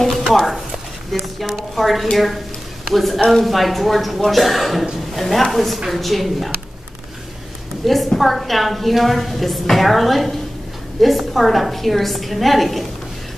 whole park, this yellow part here, was owned by George Washington, and that was Virginia. This part down here is Maryland. This part up here is Connecticut.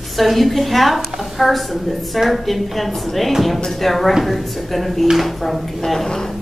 So you could have a person that served in Pennsylvania, but their records are going to be from Connecticut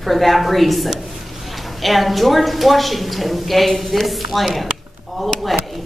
for that reason. And George Washington gave this land all away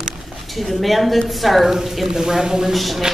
to the men that served in the Revolutionary.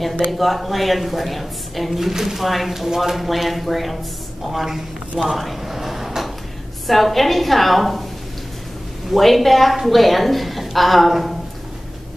And they got land grants, and you can find a lot of land grants online. So anyhow, way back when, um,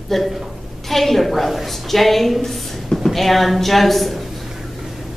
the Taylor brothers, James and Joseph,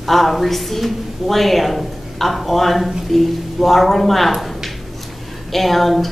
uh, received land up on the Laurel Mountain. And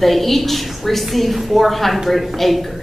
they each received 400 acres.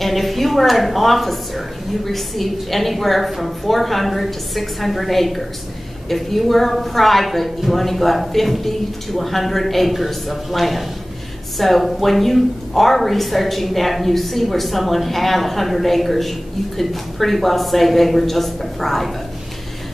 And if you were an officer, you received anywhere from 400 to 600 acres. If you were a private, you only got 50 to 100 acres of land. So when you are researching that and you see where someone had 100 acres, you could pretty well say they were just a private.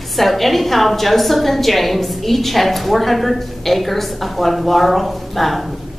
So anyhow, Joseph and James each had 400 acres up on Laurel Mountain.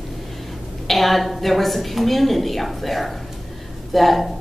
And there was a community up there that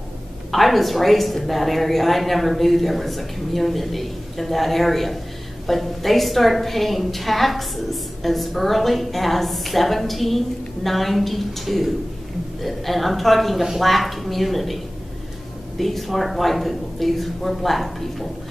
I was raised in that area. I never knew there was a community in that area. But they start paying taxes as early as 1792. And I'm talking a black community. These weren't white people, these were black people.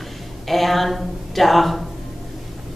And uh,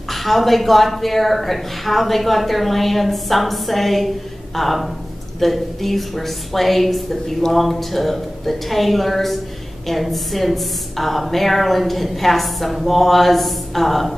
how they got there and how they got their land, some say um, that these were slaves that belonged to the Taylors. And since uh, Maryland had passed some laws uh,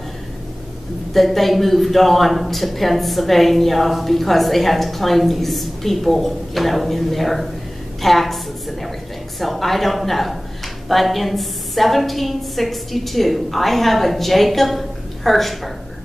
that they moved on to Pennsylvania because they had to claim these people, you know, in their taxes and everything. So I don't know. But in 1762, I have a Jacob Hirschberger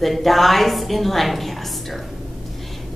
that dies in Lancaster.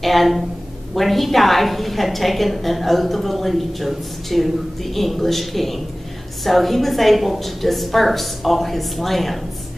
And when he died, he had taken an oath of allegiance to the English king. So he was able to disperse all his lands.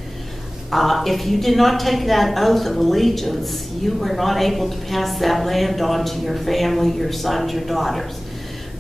Uh, if you did not take that oath of allegiance, you were not able to pass that land on to your family, your sons, your daughters.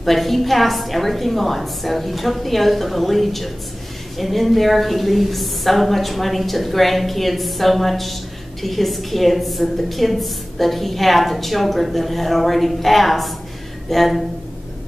But he passed everything on, so he took the oath of allegiance. And in there, he leaves so much money to the grandkids, so much to his kids, and the kids that he had, the children that had already passed, then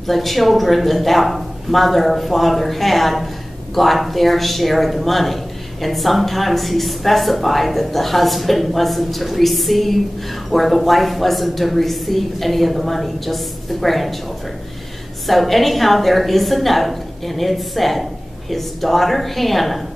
the children that that mother or father had got their share of the money. And sometimes he specified that the husband wasn't to receive or the wife wasn't to receive any of the money, just the grandchildren. So anyhow, there is a note, and it said, his daughter Hannah,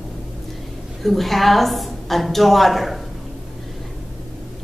who has a daughter,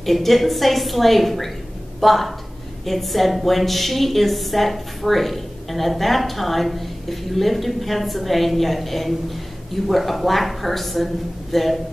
it didn't say slavery, but it said when she is set free. And at that time, if you lived in Pennsylvania and you were a black person that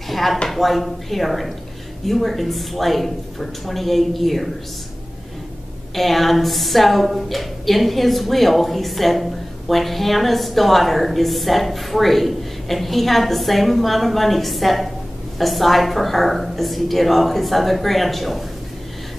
had a white parent, you were enslaved for 28 years. And so in his will, he said, when Hannah's daughter is set free, and he had the same amount of money set aside for her as he did all his other grandchildren.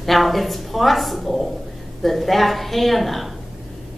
Now, it's possible that that Hannah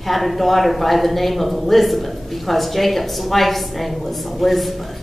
had a daughter by the name of Elizabeth because Jacob's wife's name was Elizabeth.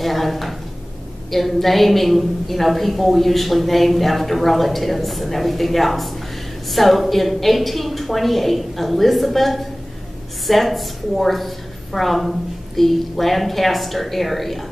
And in naming, you know, people usually named after relatives and everything else. So in 1828, Elizabeth sets forth from the Lancaster area.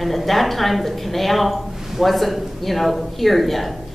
And at that time, the canal wasn't, you know, here yet.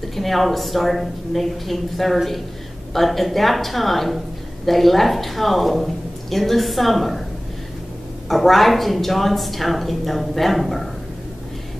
The canal was started in 1830. But at that time, they left home in the summer, arrived in Johnstown in November,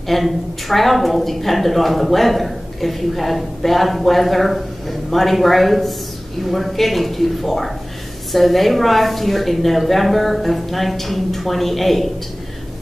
and travel depended on the weather. If you had bad weather and muddy roads, you weren't getting too far. So they arrived here in November of 1928.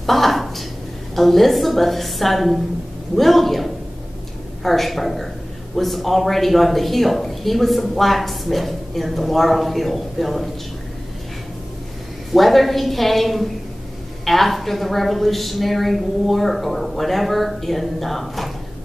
But Elizabeth's son, William Hirschberger, was already on the hill. He was a blacksmith in the Laurel Hill village. Whether he came after the Revolutionary War or whatever, in um,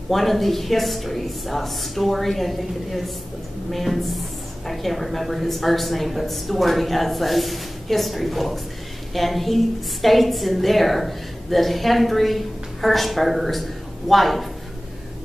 one of the histories, uh, Story, I think it is, the man's, I can't remember his first name, but Story has those history books. And he states in there that Henry Hirschberger's wife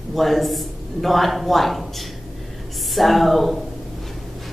was not white. So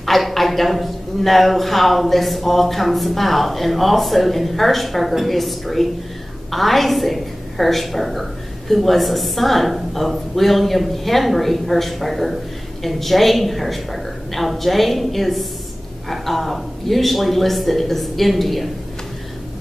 I, I don't know how this all comes about. And also in Hirschberger history, Isaac Hirschberger, who was a son of William Henry Hirschberger and Jane Hirschberger. Now, Jane is uh, usually listed as Indian,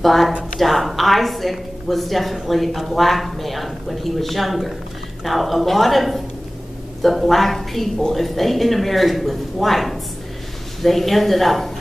but uh, Isaac was definitely a black man when he was younger. Now, a lot of the black people, if they intermarried with whites, they ended up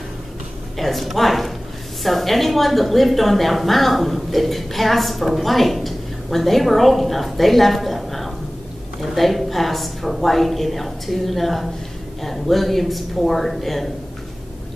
as white. So anyone that lived on that mountain that could pass for white, when they were old enough, they left that mountain. And they passed for white in Altoona and Williamsport and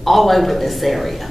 all over this area.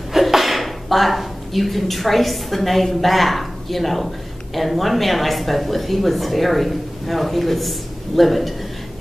But you can trace the name back, you know. And one man I spoke with, he was very, no, he was livid.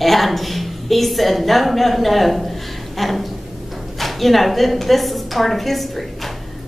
And he said, no, no, no. And, you know, th- this is part of history.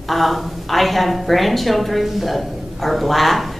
Um, I have grandchildren that are black.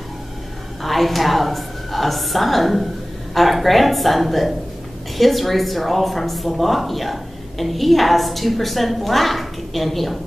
I have a son, a grandson that his roots are all from Slovakia, and he has 2% black in him.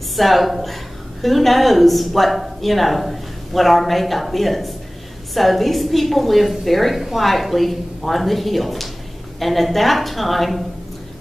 So who knows what, you know, what our makeup is. So these people lived very quietly on the hill. And at that time,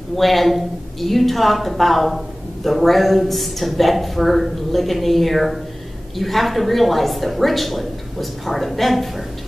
when you talk about the roads to Bedford, Ligonier, you have to realize that Richland was part of Bedford.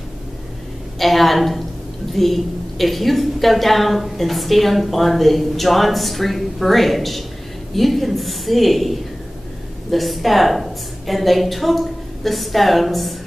And the, if you go down and stand on the John Street Bridge, you can see the stones. And they took the stones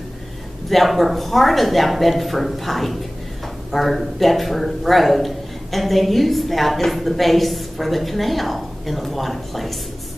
that were part of that Bedford Pike or Bedford Road, and they used that as the base for the canal in a lot of places.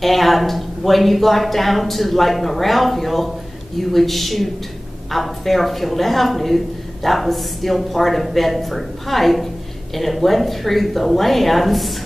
And when you got down to like Morrellville, you would shoot up Fairfield Avenue. That was still part of Bedford Pike, and it went through the lands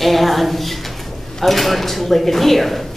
and over to Ligonier.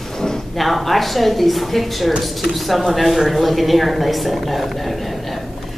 Now, I showed these pictures to someone over in Ligonier, and they said, no, no, no, no.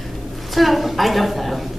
So, I don't know.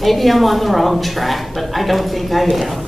Maybe I'm on the wrong track, but I don't think I am.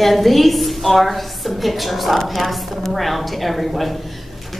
And these are some pictures, I'll pass them around to everyone.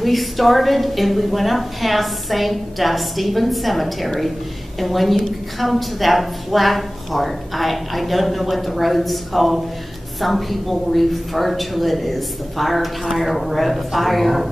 We started and we went up past St. uh, Stephen Cemetery, and when you come to that flat part, I, I don't know what the road's called, some people refer to it as the Fire Tire Road, Fire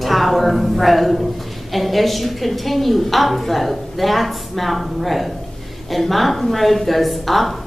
Tower Road. And as you continue up though, that's Mountain Road. And Mountain Road goes up,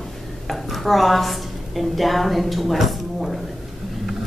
across, and down into Westmoreland.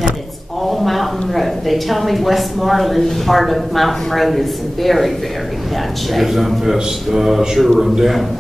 And it's all Mountain Road. They tell me Westmoreland, part of Mountain Road is in very, very bad shape. down past, uh, Sugar Run Dam.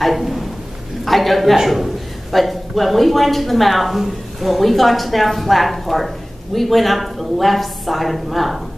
I, I don't know. But when we went to the mountain, when we got to that flat part, we went up the left side of the mountain,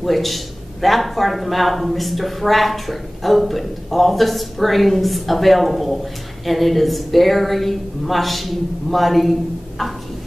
which that part of the mountain, Mr. Fratrick opened all the springs available, and it is very mushy, muddy, mucky.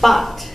But,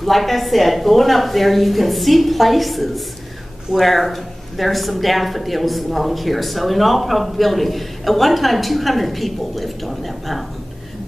like I said, going up there, you can see places where there's some daffodils along here. So in all probability, at one time, 200 people lived on that mountain,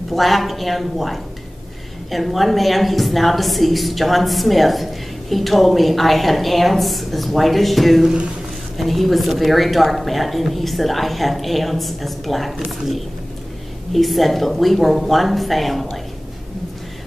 black and white. And one man, he's now deceased, John Smith, he told me I had aunts as white as you, and he was a very dark man, and he said I had aunts as black as me. He said, but we were one family.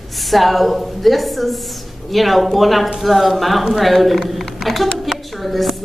So this is, you know, going up the mountain road, and I took a picture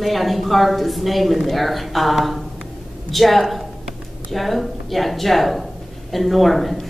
man, he carved his name in there, uh, Joe, Joe? Yeah, Joe, and Norman.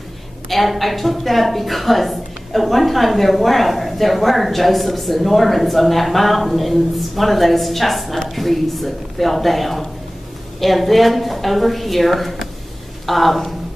And I took that because at one time there were, there were Josephs and Normans on that mountain, and it's one of those chestnut trees that fell down. And then over here, um,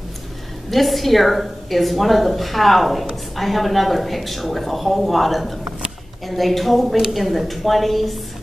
this here is one of the Powlings. I have another picture with a whole lot of them. and they told me in the 20s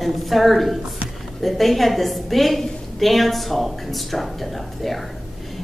and 30s that they had this big dance hall constructed up there.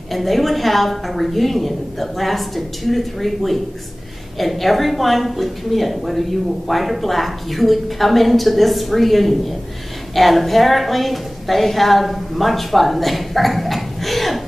And they would have a reunion that lasted two to three weeks. And everyone would come in, whether you were white or black, you would come into this reunion. And apparently, they had much fun there.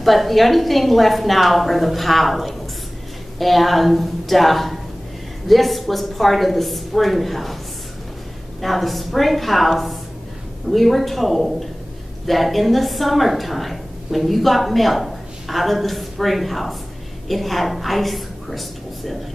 But the only thing left now are the pilings. And uh, this was part of the spring house. Now, the spring house, we were told that in the summertime, when you got milk out of the spring house, it had ice crystals in it.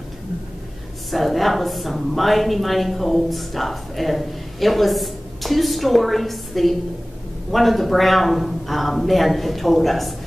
So that was some mighty, mighty cold stuff. And it was two stories. The, one of the Brown um, men had told us,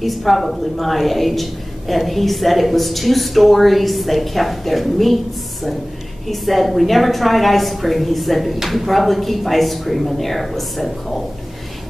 he's probably my age, and he said it was two stories. They kept their meats, and he said, we never tried ice cream. He said, but you could probably keep ice cream in there. It was so cold.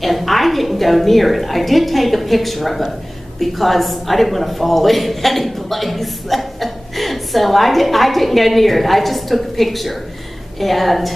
And I didn't go near it. I did take a picture of it because I didn't want to fall in any place. so I, did, I didn't go near it. I just took a picture. And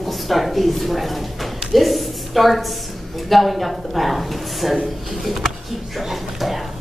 we'll start these around. This starts going up the mountain, so you can keep track of that.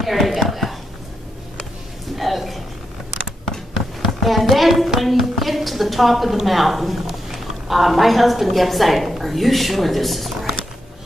There you go. Okay. And then when you get to the top of the mountain, uh, my husband kept saying, are you sure this is right?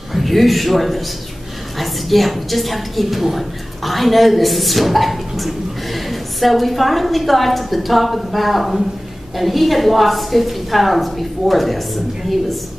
Are you sure this is right? I said, yeah, we just have to keep going. I know this is right. so we finally got to the top of the mountain, and he had lost 50 pounds before this, and he was,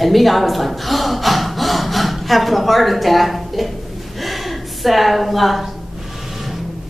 and me, I was like, having a heart attack. so uh,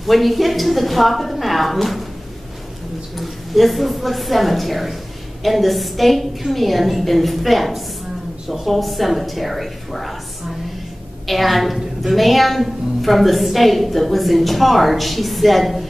when you get to the top of the mountain, this is the cemetery. And the state come in and fence the whole cemetery for us. And the man from the state that was in charge, he said,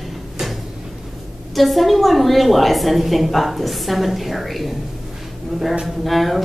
does anyone realize anything about this cemetery? And no.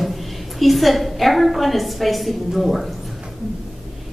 He said, everyone is facing north.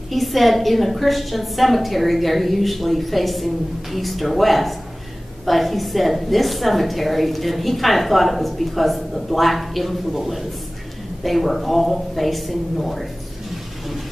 He said, in a Christian cemetery, they're usually facing east or west. But he said, this cemetery, and he kind of thought it was because of the black influence, they were all facing north.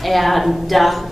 And uh,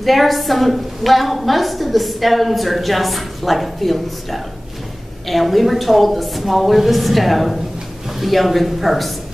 there's some, well, most of the stones are just like a field stone. And we were told the smaller the stone, the younger the person.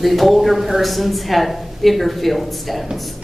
The older persons had bigger field stones.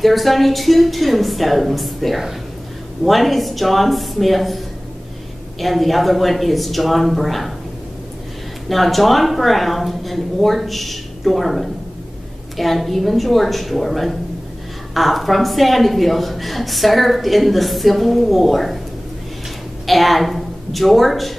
There's only two tombstones there. One is John Smith, and the other one is John Brown. Now, John Brown and George Dorman, and even George Dorman, uh, from Sandyville, served in the Civil War. And George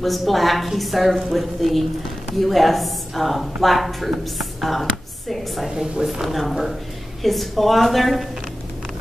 was black. He served with the U.S. Uh, black troops. Uh, six, I think, was the number. His father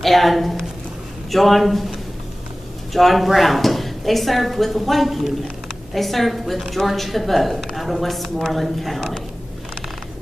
and John, John Brown, they served with the white unit. They served with George Cabot out of Westmoreland County.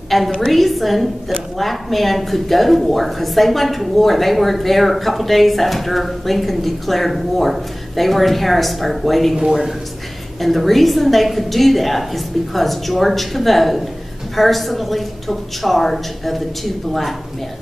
And the reason that a black man could go to war, because they went to war, they were there a couple days after Lincoln declared war. They were in Harrisburg waiting orders. And the reason they could do that is because George Cabot personally took charge of the two black men.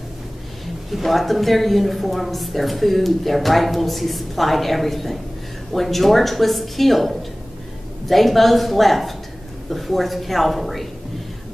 He bought them their uniforms, their food, their rifles, he supplied everything. When George was killed, they both left the 4th Cavalry.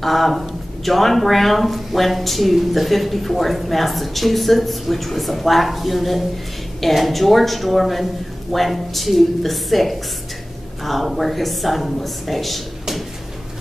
Um, John Brown went to the 54th Massachusetts, which was a black unit, and George Dorman went to the 6th, uh, where his son was stationed.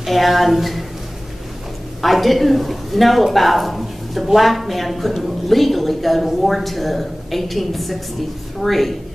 And I didn't know about the black man couldn't legally go to war to 1863,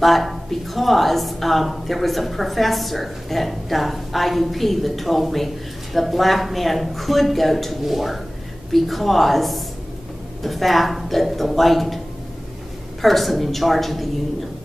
but because um, there was a professor at uh, IUP that told me the black man could go to war because the fact that the white person in charge of the union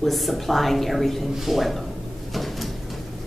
was supplying everything for them.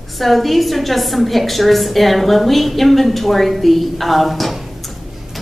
So these are just some pictures, and when we inventoried the um,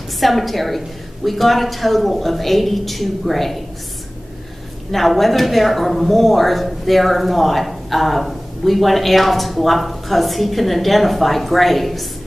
cemetery, we got a total of 82 graves. Now, whether there are more there or not, uh, we went out to go up because he can identify graves.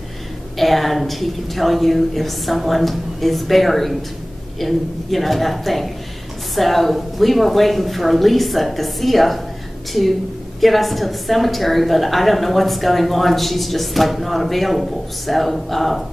And he can tell you if someone is buried in, you know, that thing. So we were waiting for Lisa Casilla to get us to the cemetery, but I don't know what's going on. She's just like not available. So uh,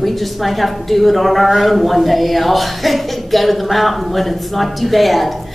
we just might have to do it on our own one day. I'll go to the mountain when it's not too bad.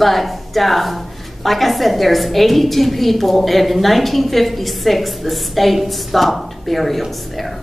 But uh, like I said, there's 82 people, and in 1956, the state stopped burials there.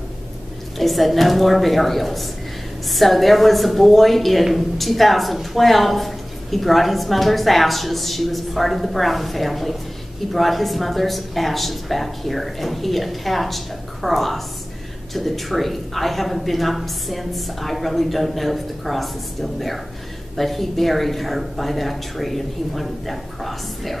They said no more burials. So there was a boy in 2012, he brought his mother's ashes, she was part of the Brown family. He brought his mother's ashes back here and he attached a cross to the tree. I haven't been up since, I really don't know if the cross is still there. But he buried her by that tree and he wanted that cross there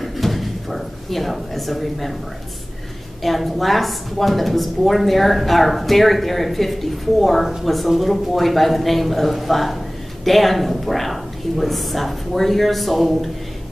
for, you know, as a remembrance. And the last one that was born there, or buried there in 54, was a little boy by the name of uh, Daniel Brown. He was uh, four years old,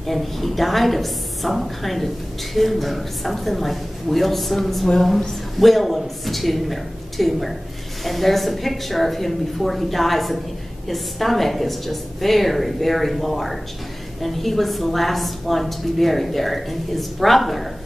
and he died of some kind of tumor, something like Wilson's Wilms. Willem's tumor. Tumor, and there's a picture of him before he dies, and he, his stomach is just very, very large. And he was the last one to be buried there. And his brother,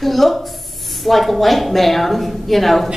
who looks like a white man, you know.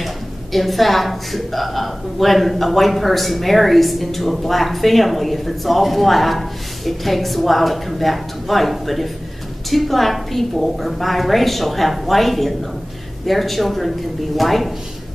In fact, uh, when a white person marries into a black family, if it's all black, it takes a while to come back to white. But if two black people or biracial have white in them, their children can be white,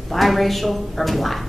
biracial, or black.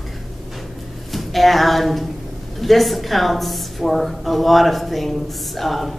And this accounts for a lot of things, um,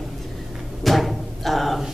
like um,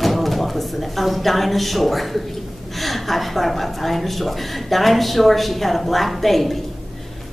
oh, what was the name? Oh, Dinah Shore. I thought about Dinah Shore. Dinah Shore, she had a black baby,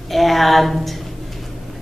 and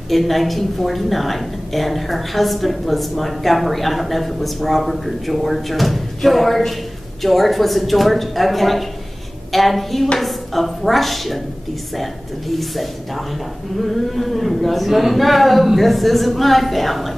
in 1949, and her husband was Montgomery. I don't know if it was Robert or George or George. George was it George? Okay. George. And he was of Russian descent, and he said to Dinah, "Mm, "No, no, no, this isn't my family."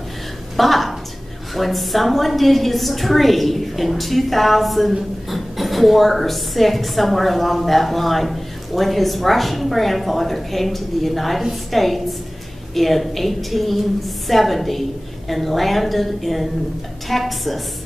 But when someone did his tree in 2004 or 6, somewhere along that line, when his Russian grandfather came to the United States in 1870 and landed in Texas,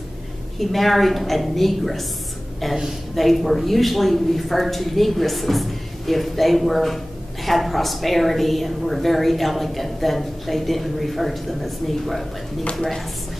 he married a negress. And they were usually referred to negresses if they were had prosperity and were very elegant, then they didn't refer to them as Negro, but Negress.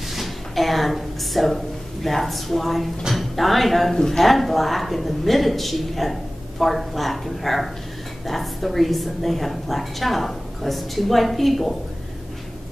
And so that's why Dinah, who had black and admitted she had part black in her, that's the reason they had a black child, because two white people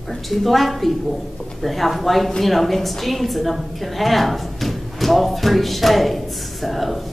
or two black people that have white, you know, mixed genes in them can have all three shades. So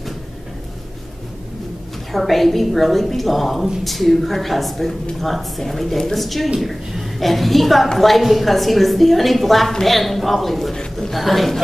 her baby really belonged to her husband, not Sammy Davis Jr. And he got blamed because he was the only black man in Hollywood at the time.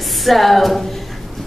so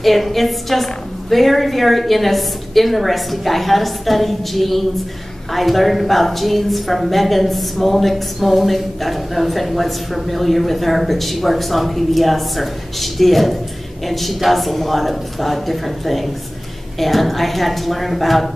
it, it's just very, very interesting. I had to study genes. I learned about genes from Megan Smolenyak. Smolenyak, I don't know if anyone's familiar with her, but she works on PBS, or she did, and she does a lot of uh, different things. And I had to learn about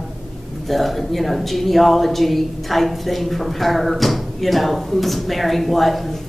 the, you know, genealogy type thing from her, you know, who's married what and,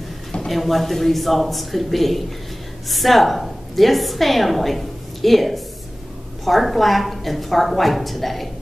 and what the results could be. So this family is part black and part white today.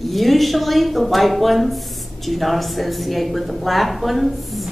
Usually the white ones do not associate with the black ones,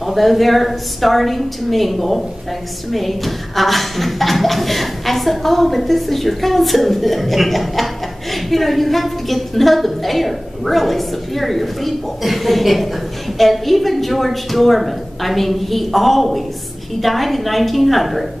although they're starting to mingle, thanks to me. Uh, I said, oh, but this is your cousin. you know, you have to get to know them. They are really superior people. and even George Dorman, I mean, he always, he died in 1900,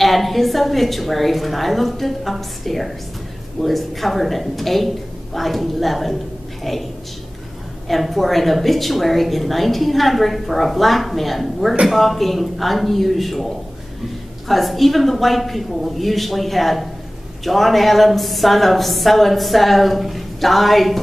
and his obituary, when I looked it upstairs, was covered an 8 by 11 page. And for an obituary in 1900 for a black man, we're talking unusual. Because even the white people usually had John Adams, son of so-and-so, died,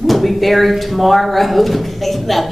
will be buried tomorrow. you know.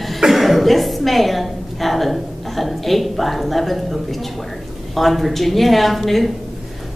This man had an an 8 by 11 obituary. On Virginia Avenue,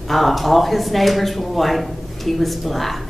uh, all his neighbors were white, he was black.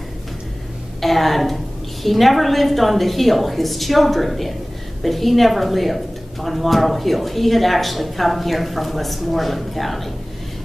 And he never lived on the hill, his children did, but he never lived on Laurel Hill. He had actually come here from Westmoreland County.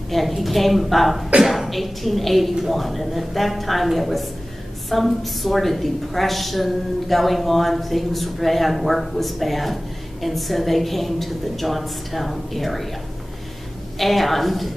And he came about 1881, and at that time it was some sort of depression going on, things were bad, work was bad, and so they came to the Johnstown area. And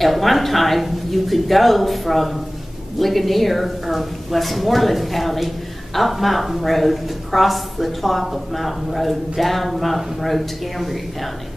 at one time, you could go from Ligonier or Westmoreland County up Mountain Road, across the top of Mountain Road, down Mountain Road to Cambria County.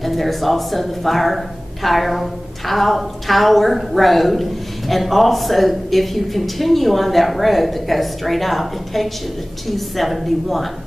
And there's also the Fire Tow- Tower Road. And also, if you continue on that road that goes straight up, it takes you to 271.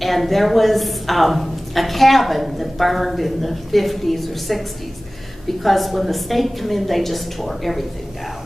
And there was um, a cabin that burned in the 50s or 60s, because when the state came in, they just tore everything down.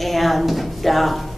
And uh,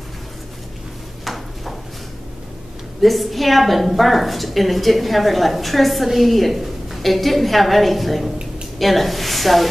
this cabin burnt, and it didn't have electricity, it, it didn't have anything in it. So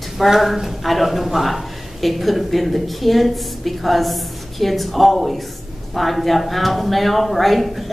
to burn, I don't know why. It could have been the kids, because kids always climb that mountain now, right?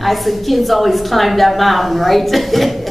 I said, kids always climb that mountain, right?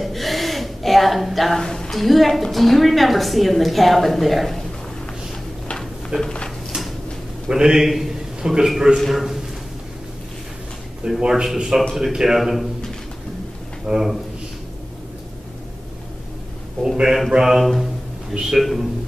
And uh, do you have, do you remember seeing the cabin there? When they took us prisoner, they marched us up to the cabin. Uh, Old man Brown was sitting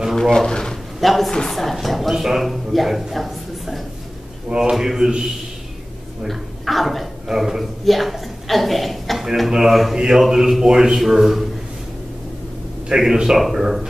on a rocker. That was his son, that was. Son? Yeah, Okay. that was the son. Well, he was like Out of it, out of it. yeah, okay. And uh, he yelled at his boys for taking us up there.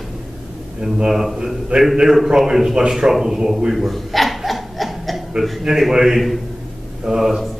And uh, they, they were probably in as much trouble as what we were. But anyway, uh,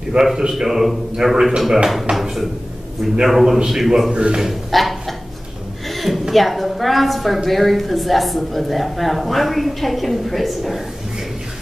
he left us go, never to come back. And we said, we never want to see you up here again. Yeah, the Browns were very possessive of that mountain, Why were you taken prisoner?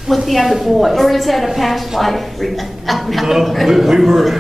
with the other boys. Or boys. is that a past life? No, we, we were.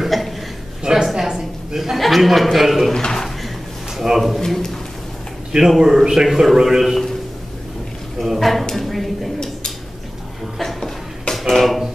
Trespassing. Me and my cousin, um, do you know where St. Clair Road is? Um, I don't remember anything. Um,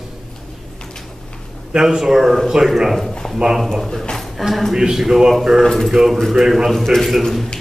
That was our playground, mountain up there. Uh-huh. We used to go up there, we'd go over to Gray Run fishing,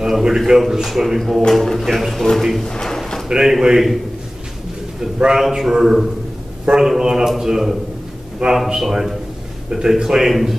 uh, we'd go over to the swimming hole, over to Camp Smoky. But anyway, the Browns were further on up the mountainside, but they claimed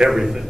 everything.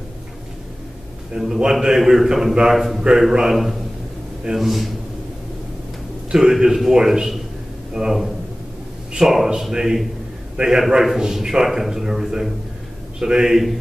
And the one day, we were coming back from Gray Run, and two of his boys um, saw us, and they, they had rifles and shotguns and everything. So they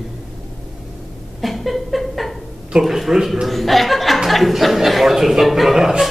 took us prisoner and marched us up to the house.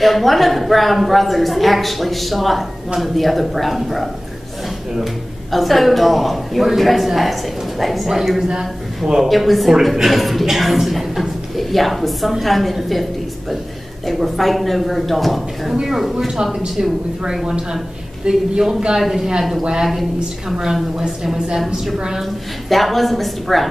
And one of the Brown brothers actually shot one of the other Brown brothers You know, of the dog. you were What year was that? trespassing, What year was that? Well, It was in the fifties. Yeah, it was sometime in the fifties, but they were fighting over a dog. And We were, we were talking too with Ray one time, the, the old guy that had the wagon that used to come around the west end, was that Mr. Brown? That wasn't Mr. Brown.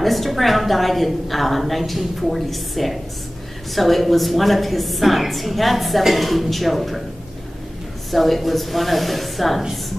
Mr. Brown died in uh, 1946, so it was one of his sons. He had 17 children, so it was one of his sons.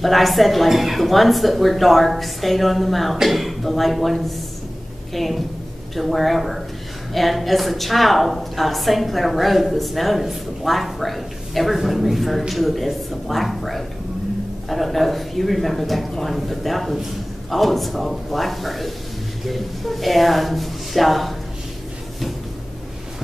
But I said, like, the ones that were dark stayed on the mountain, the light ones came to wherever. And as a child, uh, St. Clair Road was known as the Black Road. Everyone referred to it as the Black Road. I don't know if you remember that one, but that was always called Black Road. And, uh,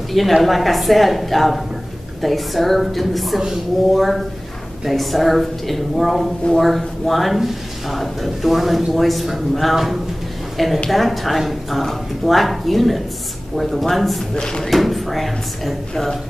you know, like I said, um, they served in the Civil War, they served in World War One, uh, the Dorman Boys from Mountain. And at that time, uh, the black units were the ones that were in France at the,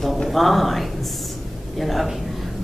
the lines, you know?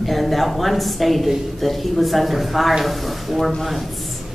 And that one stated that he was under fire for four months,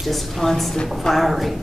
just constant firing.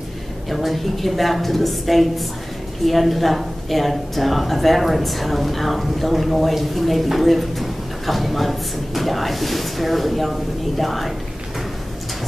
And when he came back to the States, he ended up at uh, a veterans home out in Illinois, and he maybe lived a couple months and he died. He was fairly young when he died.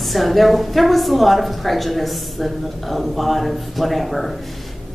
So there, there was a lot of prejudice and a lot of whatever.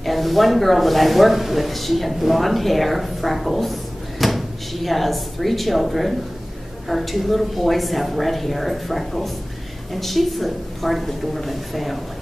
And the one girl that I worked with, she had blonde hair, freckles. She has three children. Her two little boys have red hair and freckles. And she's a part of the Dorman family.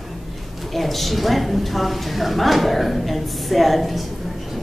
And she went and talked to her mother and said,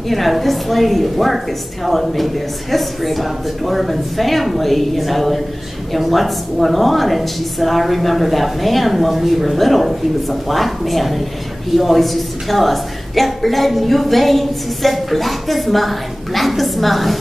you know, this lady at work is telling me this history about the Dorman family, you know, and, and what's going on. And she said, I remember that man when we were little, he was a black man, and he always used to tell us, that blood in your veins, he said, black as mine, black as mine.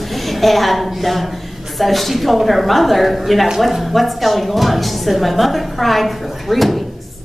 And uh, so she told her mother, you know, what, what's going on? She said, my mother cried for three weeks.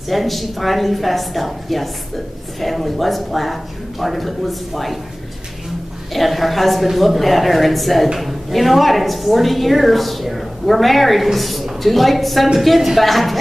Then she finally fessed up, yes, the the family was black, part of it was white. And her husband looked at her and said, you know what, it's 40 years, we're married, it's too late to send the kids back.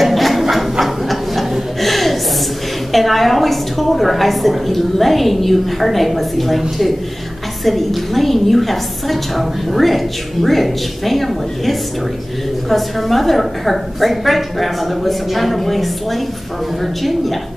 And I always told her, I said, Elaine, you, her name was Elaine too. I said, Elaine, you have such a rich, rich family history. Because her mother, her great-great-grandmother was a runaway slave from Virginia.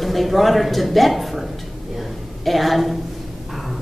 And they brought her to Bedford. And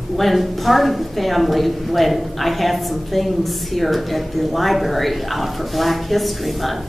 when part of the family, when I had some things here at the library uh, for Black History Month,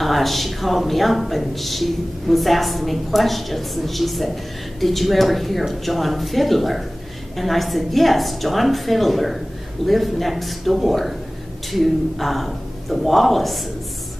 uh, she called me up and she was asking me questions and she said, did you ever hear of John Fiddler? And I said, yes, John Fiddler lived next door to uh, the Wallaces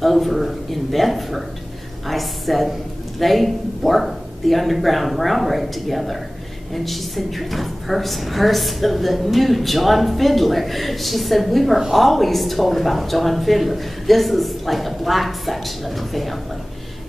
over in Bedford. I said, they worked the Underground Railroad together. And she said, you're the first person that knew John Fiddler. She said, we were always told about John Fiddler. This is like a black section of the family.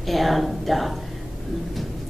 And uh,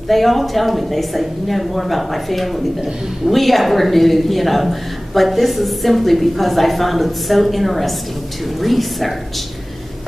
they all tell me, they say, you know more about my family than we ever knew, you know. But this is simply because I found it so interesting to research.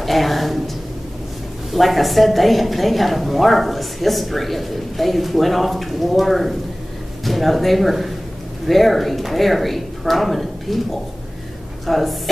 And like I said, they, they had a marvelous history. They went off to war, and, you know, they were very, very prominent people. Because,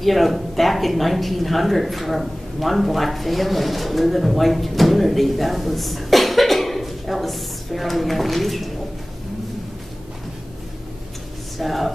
you know, back in 1900, for one black family to live in a white community, that was, that was fairly unusual. So,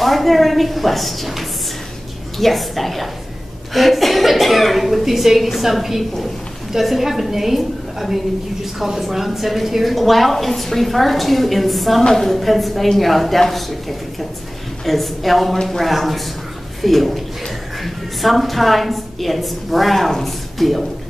are there any questions? Yes, Diane? The cemetery with these 80-some people, does it have a name? I mean, you just call it the Brown Cemetery? Well, it's referred to in some of the Pennsylvania death certificates as Elmer Brown's Field. Sometimes it's Brown's Field.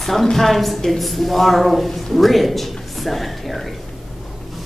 Sometimes it's Laurel Ridge Cemetery.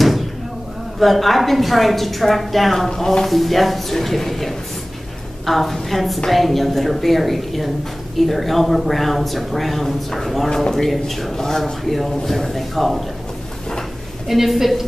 Oh, but I've been trying to track down all the death certificates uh, from Pennsylvania that are buried in either Elmer Brown's or Brown's or Laurel Ridge or Laurel Hill, whatever they called it. And if it,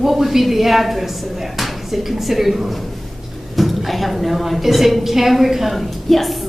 what would be the address of that? Is it considered, I have no idea. is it in Cambria County? Yes,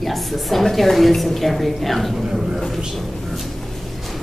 yes, the cemetery is in Cambria County.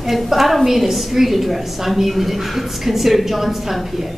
And I don't mean a street address, I mean, it- it's considered Johnstown, PA.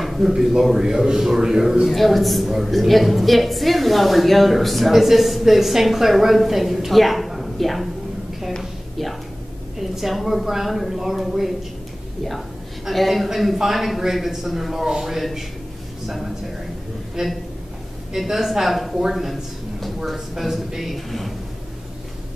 It'd be Lower Yoder. Lower Yoder. It was, it, it's in Lower Yoder, so. Is this the St. Clair Road thing you're talking Yeah, about? yeah, Okay, yeah, and it's Elmer Brown or Laurel Ridge? yeah. And, and Find a Grave, it's under Laurel Ridge Cemetery. It, it does have coordinates where it's supposed to be.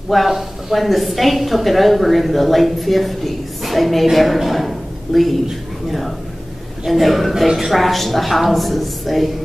Well, when the state took it over in the late fifties, they made everyone leave, you know. And they, they trashed the houses, they,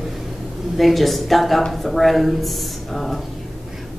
they just dug up the roads. uh,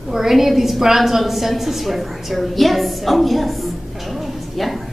Were any of these Browns on the census records or? Yes, oh, yes, Oh. yeah,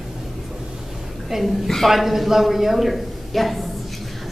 And you find them in Lower Yoder? yes.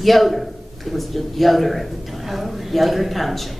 Yoder, it was just Yoder at the time, Yoder Township.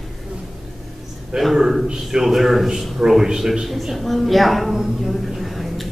They were still there in the early sixties. Yeah.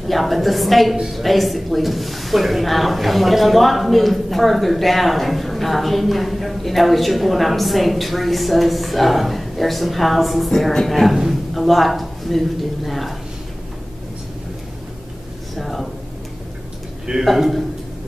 Yeah, but the state basically put them out. And a lot moved further down. um, You know, as you're going up St. Teresa's, uh, there's some houses there and that, a lot moved in that. So, Do you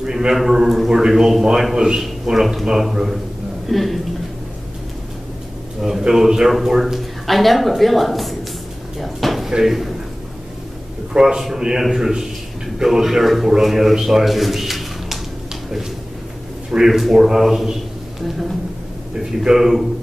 remember where the old mine was, went up the Mountain Road? Uh, Phillips Airport? I know where Billings is, yes. Okay, across from the entrance to Village Airport on the other side, there's like three or four houses. Mm-hmm. If you go,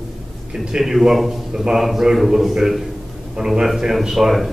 continue up the mountain road a little bit, on the left-hand side,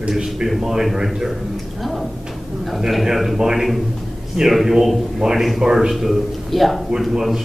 there used to be a mine right there. Oh, And then it okay. had the mining, you know, the old mining cars, the Yeah, wood ones,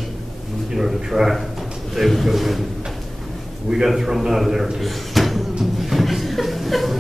you know, the track, they would go in. We got thrown out of there too.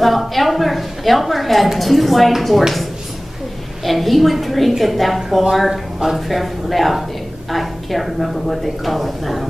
Well, Elmer, Elmer had two white horses, and he would drink at that bar on Fairfield Avenue. I can't remember what they call it now.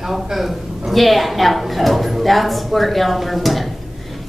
Alcove. Yeah, Alcove, that's where Elmer went.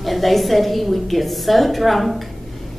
And they said he would get so drunk,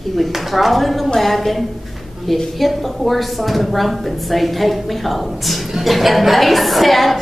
he would crawl in the wagon, he'd hit the horse on the rump and say, take me home. And they said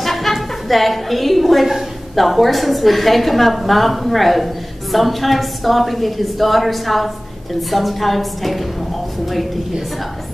that he would, the horses would take him up Mountain Road, sometimes stopping at his daughter's house and sometimes taking him all the way to his house.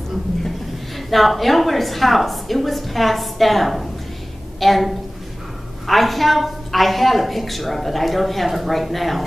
Now, Elmer's house, it was passed down, and I have, I had a picture of it, I don't have it right now,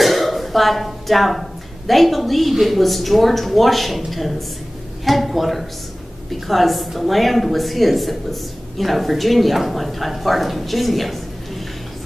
but um, they believe it was George Washington's headquarters, because the land was his, it was, you know, Virginia one time, part of Virginia.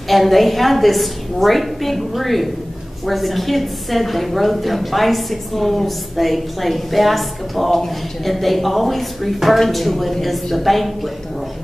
And they had this great big room where the kids said they rode their bicycles, they played basketball, and they always referred to it as the banquet room.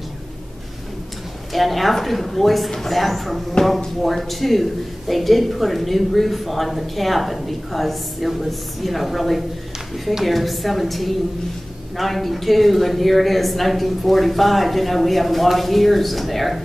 And after the boys got back from World War II, they did put a new roof on the cabin because it was, you know, really, you figure 1792, and here it is, 1945, you know, we have a lot of years in there.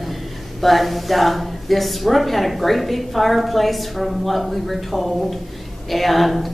But uh, this room had a great big fireplace from what we were told, and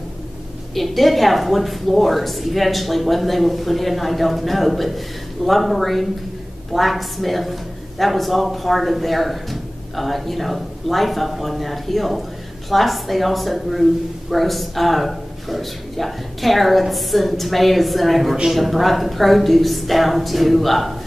it did have wood floors eventually. When they were put in, I don't know, but lumbering, blacksmith, that was all part of their, uh, you know, life up on that hill. Plus, they also grew gross, uh, groceries, yeah, carrots and tomatoes and everything, and brought the produce down to uh,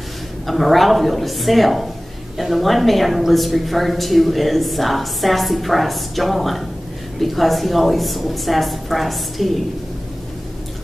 uh, Morrellville to sell. And the one man was referred to as uh, Sassafras John because he always sold sassafras tea.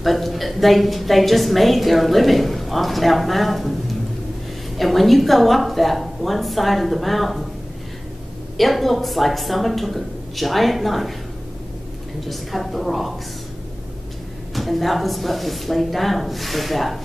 But they, they just made their living off that mountain. And when you go up that one side of the mountain, it looks like someone took a giant knife and just cut the rocks. And that was what was laid down for that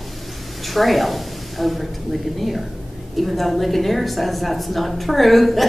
trail over to Ligonier. Even though Ligonier says that's not true.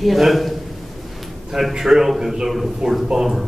You know, That, that trail goes over to Fort Palmer.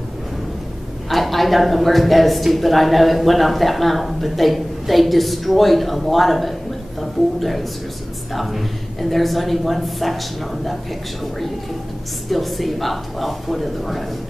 I, I don't know where it goes to, but I know it went up that mountain, but they, they destroyed a lot of it with the bulldozers and stuff. Mhm. And there's only one section on that picture where you can still see about 12 foot of the road.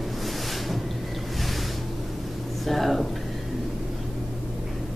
So,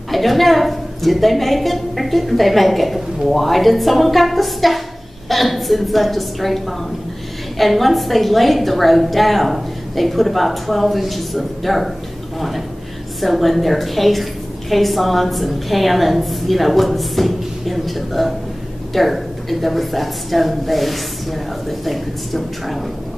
I don't know, did they make it or didn't they make it? Why did someone cut the stones in such a straight line? And once they laid the road down, they put about 12 inches of dirt on it. So when their case, caissons and cannons, you know, wouldn't sink into the dirt, and there was that stone base, you know, that they could still travel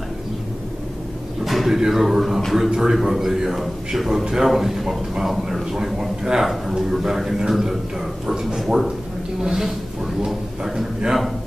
That's what they did over on Route 30 by the uh, Ship Hotel when you come up the mountain there. There's only one path. Remember we were back in there at that uh, Earthen Fort? Fort back in there? Yeah.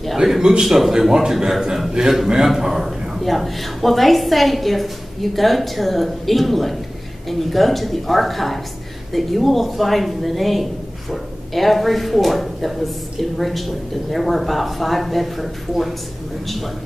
Yeah. They could move stuff if they want to back then. They had the manpower, you know. Yeah, well, they say if you go to England and you go to the archives, that you will find the name for every fort that was in Richland, and there were about five Bedford forts in Richland.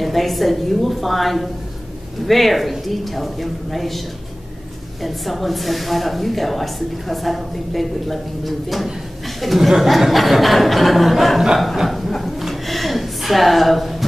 And they said you will find very detailed information. And someone said, why don't you go? I said, because I don't think they would let me move in. So,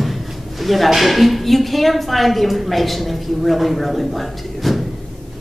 you know, but you, you can find the information if you really, really want to.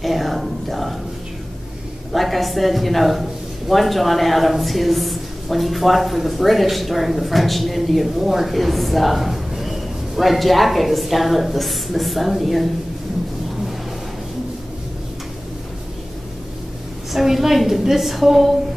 And, uh, like I said, you know, one John Adams, his, when he fought for the British during the French and Indian War, his, uh, red jacket is down at the Smithsonian. So Elaine, did this whole,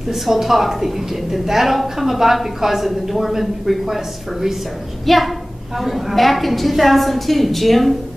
this whole talk that you did, did that all come about because of the Dorman request for research? Yeah, Oh, wow. back in 2002, Jim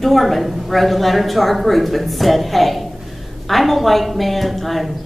Dorman wrote a letter to our group and said, hey, I'm a white man, I'm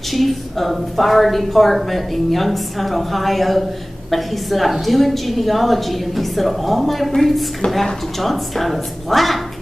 chief of fire department in Youngstown, Ohio, but he said, I'm doing genealogy, and he said, all my roots come back to Johnstown as black.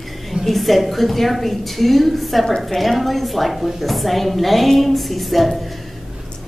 He said, could there be two separate families, like with the same names? He said,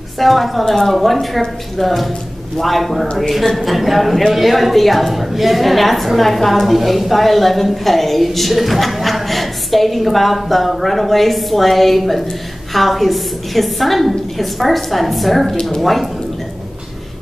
so I thought, oh, one trip to the library, it it would be over. And that's when I found the eight by 11 page stating about the runaway slave and how his, his son, his first son served in a white.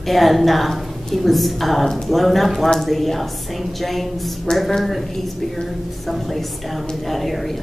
And uh, he was uh, blown up on the uh, St. James River, and he's buried someplace down in that area.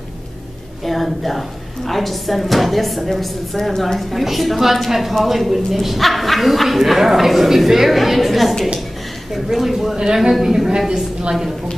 And uh, I just sent him all this, and ever since then, I You haven't should stopped. contact Hollywood and they should make a movie. Yeah, It would be very good. interesting. It really would. And I hope you never have this like in a book.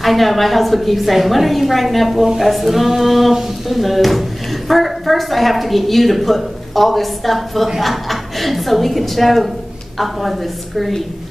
I know, my husband keeps saying, when are you writing that book? I said, oh, who knows? First, I have to get you to put all this stuff so we can show up on the screen.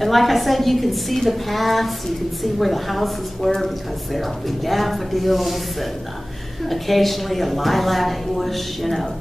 And like I said, you can see the paths, you can see where the houses were because there'll be daffodils and uh, occasionally a lilac bush, you know.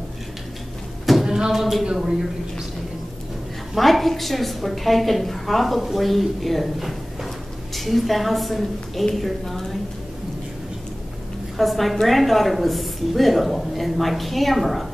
And how long ago were your pictures taken? My pictures were taken probably in 2008 or 9. Because my granddaughter was little and my camera,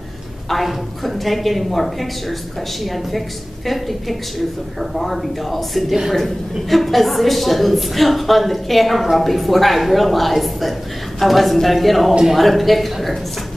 I couldn't take any more pictures because she had fix- 50 pictures of her Barbie dolls in different positions on the camera before I realized that I wasn't going to get a whole lot of pictures.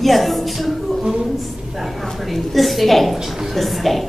Yes, So who owns that property? the state, the state.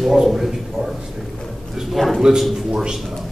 Laurel Ridge Park, State Park. It's part of Gallitzin Forest now.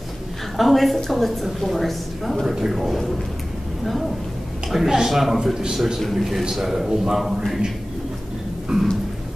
Oh, is it Gallitzin Forest? We're gonna take it all over. Oh. I think there's a sign on 56 that indicates that, that whole mountain range.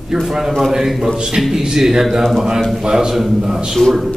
You ever find about anything about the speakeasy they had down behind Plaza and uh, Seward?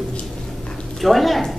Joyland.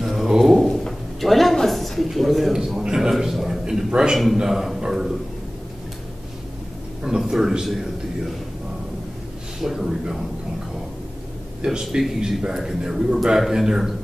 No. Joyland was the Where they speakeasy. is on the other side. In Depression, uh, or from the 30s, they had the uh, um, liquor rebellion, we're gonna call it. They had a speakeasy back in there. We were back in there,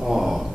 oh,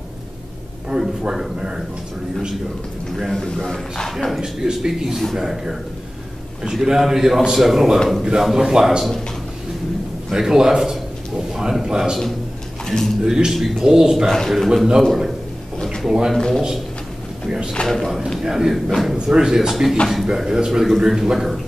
probably before I got married, about 30 years ago. And we ran into a guy, he said, yeah, there used to be a speakeasy back here. As you go down, you get on 7-Eleven, go down to the plaza, make a left, go behind the plaza, and there used to be poles back there that went nowhere, like electrical line poles. We asked the guy about it, yeah, they- back in the 30s, they had speakeasy back there, that's where they go drink the liquor.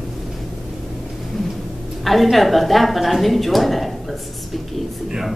I didn't know about that, but I knew Joyland was the speakeasy. Yeah.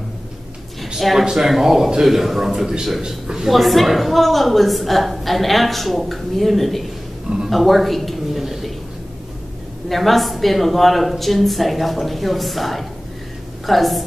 It's And- like Halla too, down around 56. Well, St. Paula was a- an actual community, Mhm. a working community. And There must have been a lot of ginseng up on the hillside, because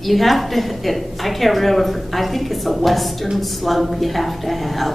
you have to, it- I can't remember, I think it's a western slope you have to have.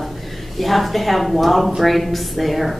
You have to have wild grapes there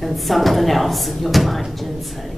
and something else, and you'll find ginseng.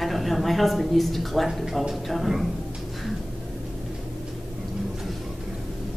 I don't know, my husband used to collect it all the time.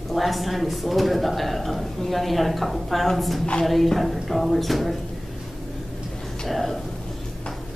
The last time he sold it, uh, uh, he only had a couple pounds and he had eight hundred dollars worth. So,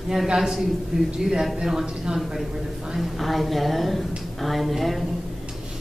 Yeah, the guys who, who do that, they don't like to tell anybody where they're finding it. I know, I know.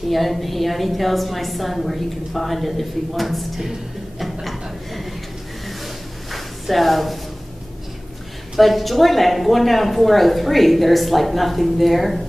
He, he only tells my son where he can find it if he wants to. So, but Joyland, going down 403, there's like nothing there.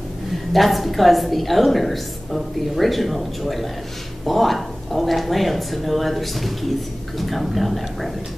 That's because the owners of the original Joyland bought all that land, so no other speakeasy could come down that road.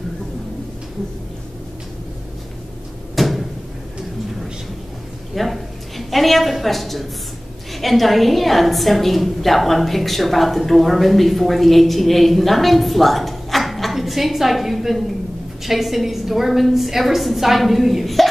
Yep. Any other questions? And Diane sent me that one picture about the Dorman before the 1889 flood. It seems like you've been chasing these Dormans ever since I knew you.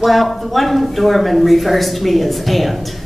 Well, the one Dorman refers to me as aunt.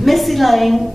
Missy Lane,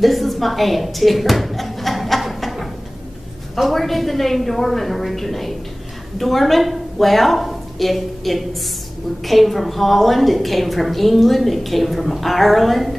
this is my aunt here. Oh, where did the name Dorman originate? Dorman, well, it, it's, it came from Holland, it came from England, it came from Ireland,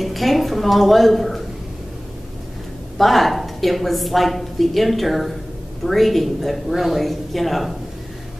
it came from all over. But it was like the interbreeding that really, you know,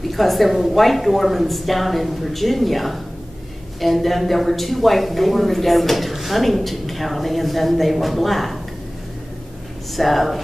because there were white Dormans down in Virginia, And then there were two white Dormans over to Huntingdon County, and then they were black. So,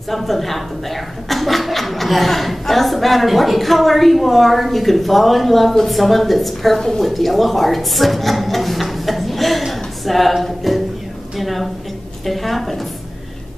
something happened there. Doesn't matter what color you are, you can fall in love with someone that's purple with yellow hearts. So, it, you know, it, it happens.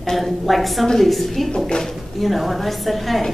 And like some of these people get, you know, and I said, hey,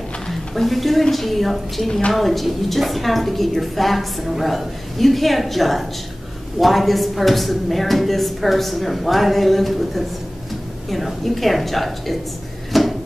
when you're doing gene- genealogy, you just have to get your facts in a row. You can't judge why this person married this person or why they lived with this, you know, you can't judge. It's,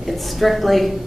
it's strictly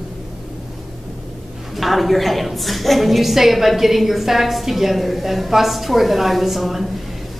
out of your hands. When you say about getting your facts together, that bus tour that I was on,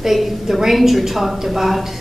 they, the ranger talked about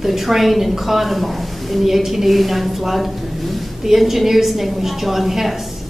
the train in Conemaugh in the 1889 flood. The engineer's name was John Hess.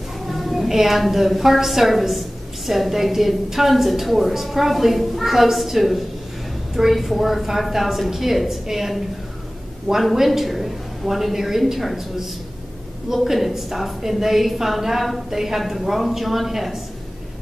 And the Park Service said they did tons of tours, probably close to three, four, or 5,000 kids. And one winter, one of their interns was looking at stuff, and they found out they had the wrong John Hess.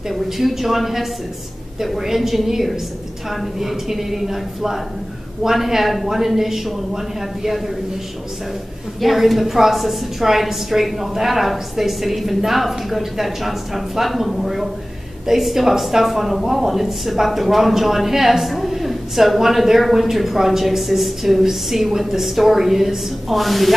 There were two John Hesses that were engineers at the time of the 1889 flood. One had one initial and one had the other initial, so mm-hmm. we're in the process of trying to straighten all that out, because they said even now, if you go to that Johnstown Flood Memorial, they still have stuff on the wall, and it's about the wrong John Hess. Oh, so one of their winter projects is to see what the story is on the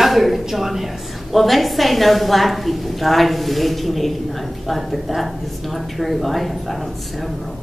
other John Hess. Well, they say no black people died in the 1889 flood, but that is not true. I have found several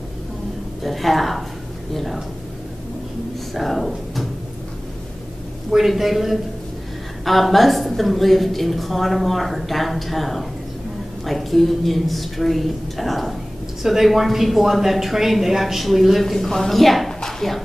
that have, you know. So, Where did they live? uh, most of them lived in Conemaugh or downtown, like Union Street. uh, So they weren't people on that train, they actually lived in Conemaugh? Yeah, yeah.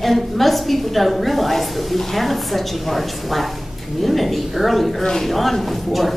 And most people don't realize that we had such a large black community early, early on before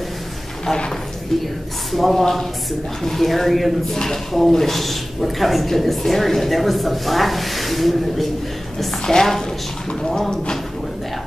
uh, the Slovaks and the Hungarians and the Polish were coming to this area. There was a black community established long before that.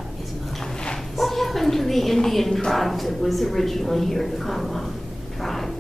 What happened to the Indian tribe that was originally here, the Conemaugh tribe?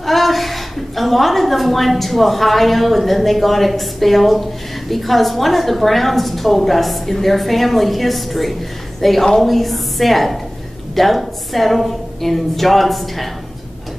Uh, a lot of them went to Ohio and then they got expelled because one of the Browns told us in their family history, they always said, don't settle in Johnstown.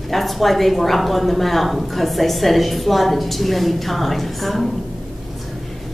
That's why they were up on the mountain, because they said it flooded too many times. Oh,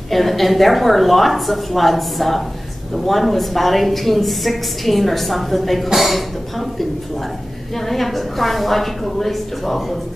And, and there were lots of floods. uh, The one was about 1816 or something, they called it the pumpkin flood. Now I have a chronological list of all the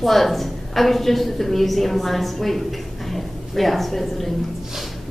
floods. I was just at the museum last week. I had Yeah. friends visiting.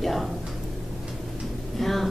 Yeah. Yeah.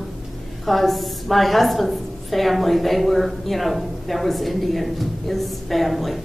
Because my husband's family, they were, you know, there was Indian, his family,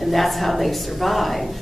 and that's how they survived.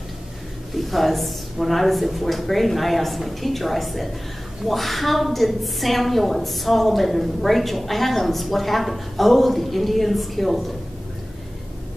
Because when I was in fourth grade and I asked my teacher, I said, well, how did Samuel and Solomon and Rachel Adams, what happened? Oh, the Indians killed them.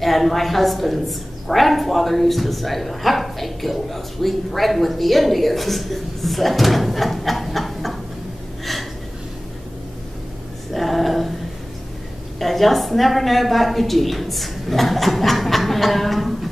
And my husband's grandfather used to say, heck, they killed us, we bred with the Indians. So, I just never know about your genes. Yeah.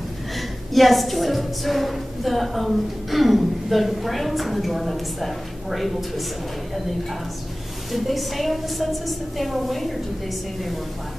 Yes, Joy? So, so the, um, the Browns and the Dormans that were able to assimilate and they passed, did they say on the census that they were white or did they say they were black?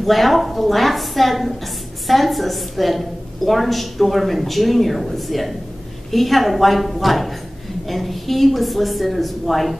Well, the last cen- census that Orange Dorman Jr. was in, he had a white wife, and he was listed as white.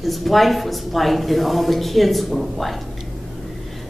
His wife was white, and all the kids were white.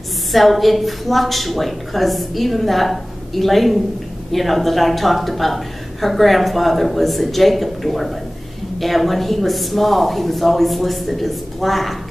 So it fluctuated, because even that Elaine, you know, that I talked about, her grandfather was a Jacob Dorman. And when he was small, he was always listed as black.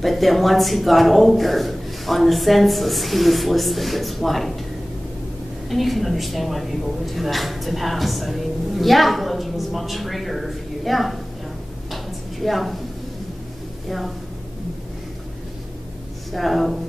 But then once he got older, on the census, he was listed as white. And you can understand why people would do that to pass. I mean, your Yeah. privilege was much greater if you. Yeah. Yeah. Yeah, yeah. So,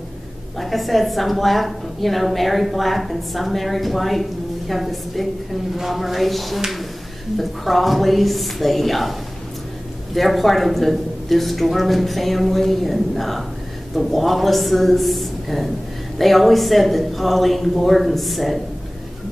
like I said, some black, you know, married black and some married white, we have this big conglomeration, the Crawleys, the, uh, they're part of the, this Dorman family, and, uh, the Wallaces, and they always said that Pauline Gordon said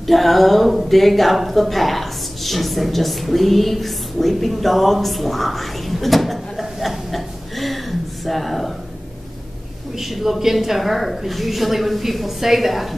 don't dig up the past. She said, just leave sleeping dogs lie. So, should look into her, because usually when people say that,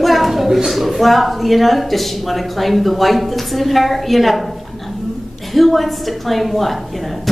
well, well, you know, does she want to claim the white that's in her? You know, who wants to claim what, you know?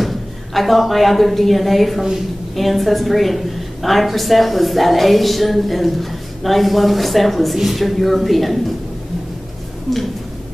I got my other DNA from Ancestry, and nine percent was that Asian, and ninety-one percent was Eastern European.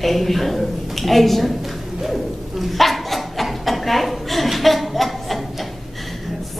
Asian, Asian. okay?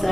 So,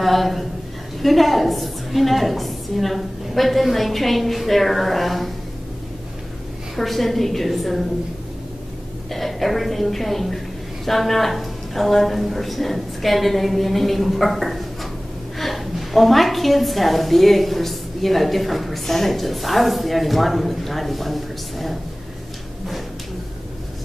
who knows? Who knows, you know? But then they changed their uh, percentages and uh, everything changed. So I'm not eleven percent Scandinavian anymore. Well, my kids had a big, you know, different percentages. I was the only one with ninety-one percent.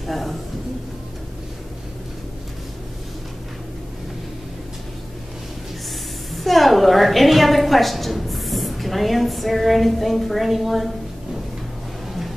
So. So, are any other questions? Can I answer anything for anyone?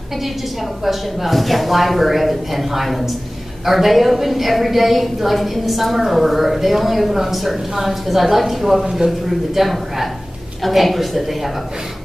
I do just have a question about the library up at Penn Highlands. Are they open every day, like in the summer, or are they only open on certain times? Because I'd like to go up and go through the Democrat Okay. papers that they have up there.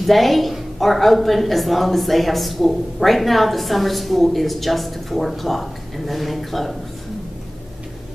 They are open as long as they have school. Right now, the summer school is just to four o'clock, and then they close.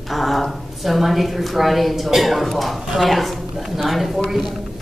Uh, So Monday through Friday until 4 o'clock? Yeah. From 9 to 4 even?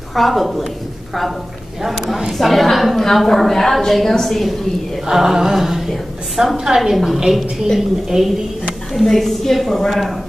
Probably, probably. And how how far back do they go? See if he, if, Uh, Sometime in the 1880s. and they skip around.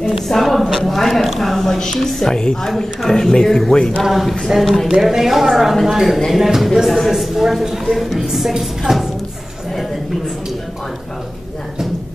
And some of them I have found, like she said, I hate I would come to make here. you wait. Um, And there they are on my, you know, listed as fourth and fifth, six cousins. And then he would be on probably then.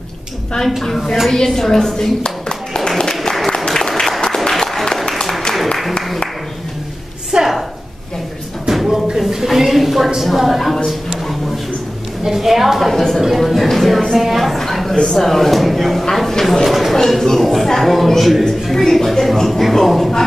Thank you, very interesting. So, we'll continue for tonight. And I just give you your math. So, I can Keep on. I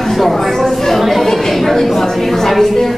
think they really want me, because I was there.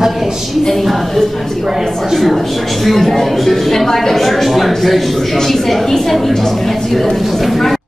Okay, she's with the grandson. Sixteen, And by the sixteen. cases. She said, he said he just can't do that. Until the primary